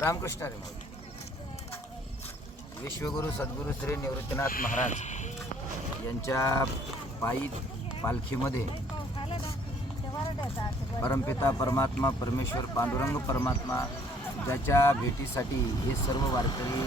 रामकृष्ण रे माऊली विश्वगुरु सद्गुरु श्री निवृत्तीनाथ महाराज यांच्या पायी पालखीमध्ये परमपिता परमात्मा परमेश्वर पांडुरंग परमात्मा ज्याच्या भेटीसाठी हे सर्व वारकरी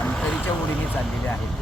अंतरीच्या ओढीने चाललेले आहेत.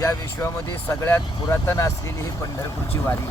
या विश्वामध्ये सगळ्यात पुरातन असलेली ही पंढरपूरची वारी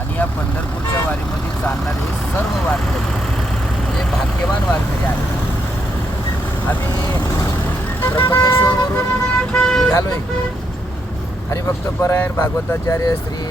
आणि या पंढरपूरच्या वारीमध्ये चालणारे हे सर्व वारकरी हे भाग्यवान वारकरी आले आम्ही त्र्यंबकेश्वरवरून निघालोय. हरिभक्त परायण भागवताचार्य श्री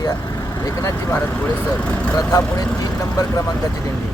एकनाथजी महाराज गोळे सर रथापुढे तीन नंबर क्रमांकाची दिंडी.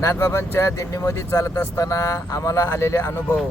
नाथबाबांच्या दिंडीमध्ये चालत असताना आम्हाला आलेले अनुभव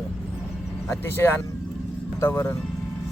अतिशय वातावरण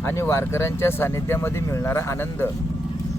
आणि वारकऱ्यांच्या सानिध्यामध्ये मिळणारा आनंद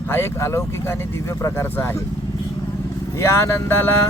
हा एक अलौकिक आणि दिव्य प्रकारचा आहे. या आनंदाला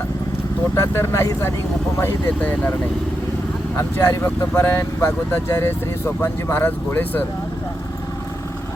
तोटा तर नाहीच आणि उपमाही देता येणार नाही. आमचे हरिभक्तपरायण भागवताचार्य श्री सोपानजी महाराज गोळे सर.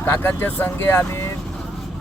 काकांच्या संगे आम्ही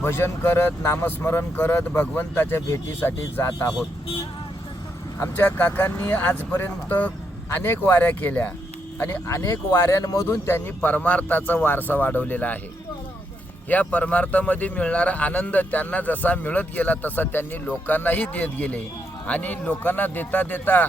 भजन करत नामस्मरण करत भगवंताच्या भेटीसाठी जात आहोत. आमच्या काकांनी आजपर्यंत अनेक वाऱ्या केल्या आणि अनेक वाऱ्यांमधून त्यांनी परमार्थाचा वारसा वाढवलेला आहे. या परमार्थामध्ये मिळणारा आनंद त्यांना जसा मिळत गेला तसा त्यांनी लोकांनाही देत गेले. आणि लोकांना देता देता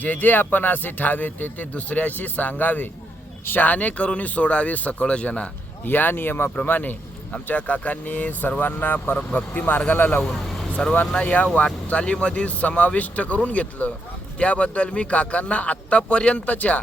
जे जे आपण असे ठावे ते ते दुसऱ्याशी सांगावे. शहाणे करून सोडावे सकळ जना. या नियमाप्रमाणे आमच्या काकांनी सर्वांना पर भक्ती मार्गाला लावून सर्वांना या वाटचालीमध्ये समाविष्ट करून घेतलं. त्याबद्दल मी काकांना आत्तापर्यंतच्या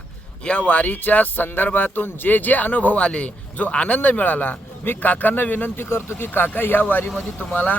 या वारीच्या संदर्भातून जे जे अनुभव आले जो आनंद मिळाला मी काकांना विनंती करतो की काका ह्या वारीमध्ये तुम्हाला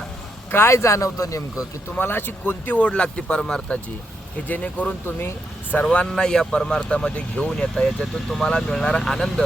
काय जाणवतं नेमकं? की तुम्हाला अशी कोणती ओढ लागते परमार्थाची? की जेणेकरून तुम्ही सर्वांना या परमार्थामध्ये घेऊन येता याच्यातून तुम्हाला मिळणारा आनंद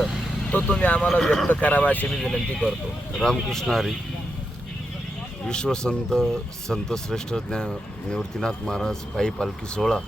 तो तुम्ही आम्हाला व्यक्त करावा अशी मी विनंती करतो. रामकृष्ण हरी. विश्वसंत संतश्रेष्ठ ज्ञा निवृत्तीनाथ महाराज पायी पालखी सोहळा.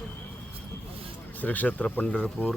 श्री क्षेत्र पंढरपूर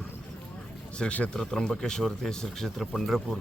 श्री क्षेत्र त्र्यंबकेश्वर ते श्री क्षेत्र पंढरपूर.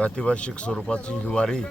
प्रातिभाषिक स्वरूपाची ही वारी.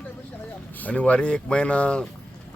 आणि वारी एक महिना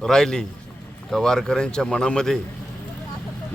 राहिली का वारकऱ्यांच्या मनामध्ये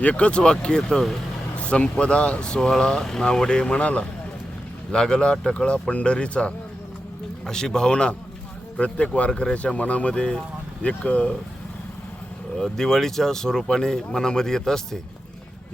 एकच वाक्य येतं संपदा सोहळा नावडे म्हणाला. लागला टकळा पंढरीचा अशी भावना प्रत्येक वारकऱ्याच्या मनामध्ये एक दिवाळीच्या स्वरूपाने मनामध्ये येत असते.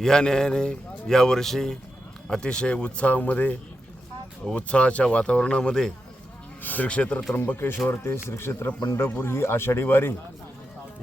या न्यायाने यावर्षी अतिशय उत्साहामध्ये उत्साहाच्या वातावरणामध्ये श्री क्षेत्र त्र्यंबकेश्वर ते श्री क्षेत्र पंढरपूर ही आषाढी वारी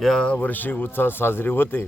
या वर्षी उत्साह साजरी होते.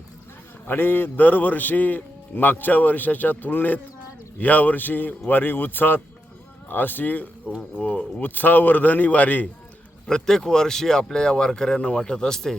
आणि दरवर्षी मागच्या वर्षाच्या तुलनेत यावर्षी वारी उत्साहात अशी उत्साहवर्धनी वारी प्रत्येक वर्षी आपल्या या वारकऱ्यांना वाटत असते.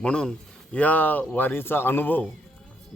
म्हणून या वारीचा अनुभव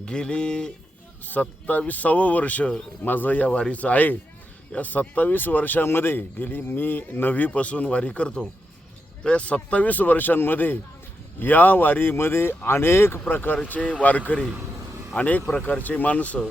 गेली सत्तावीसावं वर्ष माझं या वारीचं आहे. या सत्तावीस वर्षामध्ये गेली मी नववीपासून वारी करतो. तर या सत्तावीस वर्षांमध्ये या वारीमध्ये अनेक प्रकारचे वारकरी अनेक प्रकारचे माणसं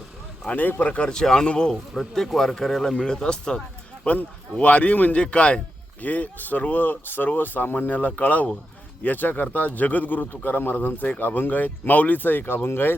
अनेक प्रकारचे अनुभव प्रत्येक वारकऱ्याला मिळत असतात. पण वारी म्हणजे काय हे सर्व सर्वसामान्याला कळावं. याच्याकरता जगद्गुरु तुकाराम महाराजांचा एक अभंग आहे माऊलीचा एक अभंग आहे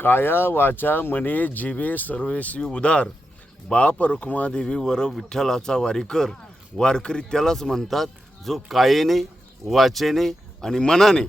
काया वाचा मने जीवे सर्वेशी उदार. बाप रुक्मादेवीवर विठ्ठलाचा वारीकर वारकरी त्यालाच म्हणतात जो कायेने वाचेने आणि मनाने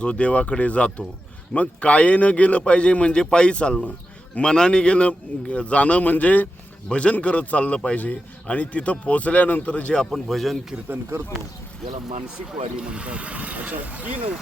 जो देवाकडे जातो. मग कायेनं गेलं पाहिजे म्हणजे पायी चालणं. मनाने गेलं जाणं म्हणजे भजन करत चाललं पाहिजे. आणि तिथं पोचल्यानंतर जे आपण भजन कीर्तन करतो याला मानसिक वारी म्हणतात. अशा तीन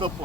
तप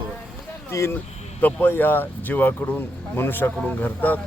तीन तप या जीवाकडून मनुष्याकडून घडतात.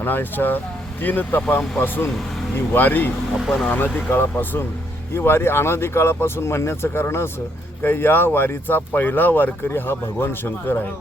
आणि अशा तीन तपांपासून ही वारी आपण अनादी काळापासून ही वारी अनादी काळापासून म्हणण्याचं कारण असं की या वारीचा पहिला वारकरी हा भगवान शंकर आहे.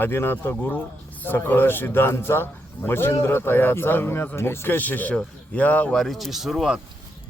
आदिनाथ गुरु सकळ सिद्धांचा मच्छिंद्र तयाचा मुख्य शिष्य या वारीची सुरुवात.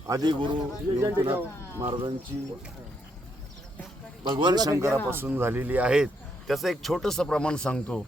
आदिगुरु महाराजांची भगवान शंकरापासून झालेली आहेत त्याचं एक छोटंसं प्रमाण सांगतो.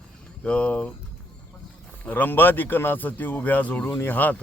रंभादिकनाचं ती उभ्या जोडून हात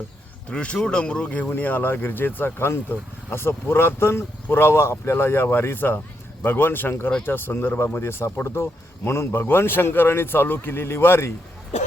त्रिशूळ डमरू घेऊन आला गिरजेचा कांत. असं पुरातन पुरावा आपल्याला या वारीचा भगवान शंकराच्या संदर्भामध्ये सापडतो. म्हणून भगवान शंकराने चालू केलेली वारी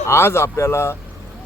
आज आपल्याला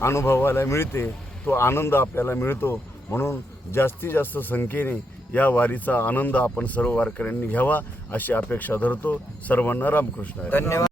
अनुभवायला मिळते. तो आनंद आपल्याला मिळतो. म्हणून जास्तीत जास्त संख्येने या वारीचा आनंद आपण सर्व वारकऱ्यांनी घ्यावा अशी अपेक्षा धरतो. सर्वांना रामकृष्ण. धन्यवाद.